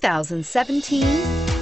2017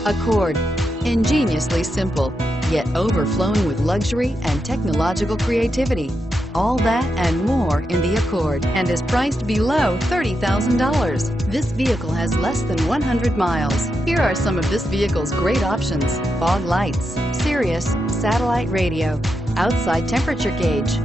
Accord. Ingeniously simple, yet overflowing with luxury and technological creativity. All that and more in the Accord and is priced below $30,000. This vehicle has less than 100 miles. Here are some of this vehicle's great options. Fog lights, Sirius, satellite radio, outside temperature gauge,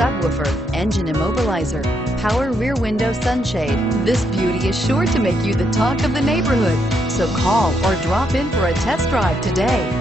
subwoofer, engine immobilizer, power rear window sunshade. This beauty is sure to make you the talk of the neighborhood. So call or drop in for a test drive today.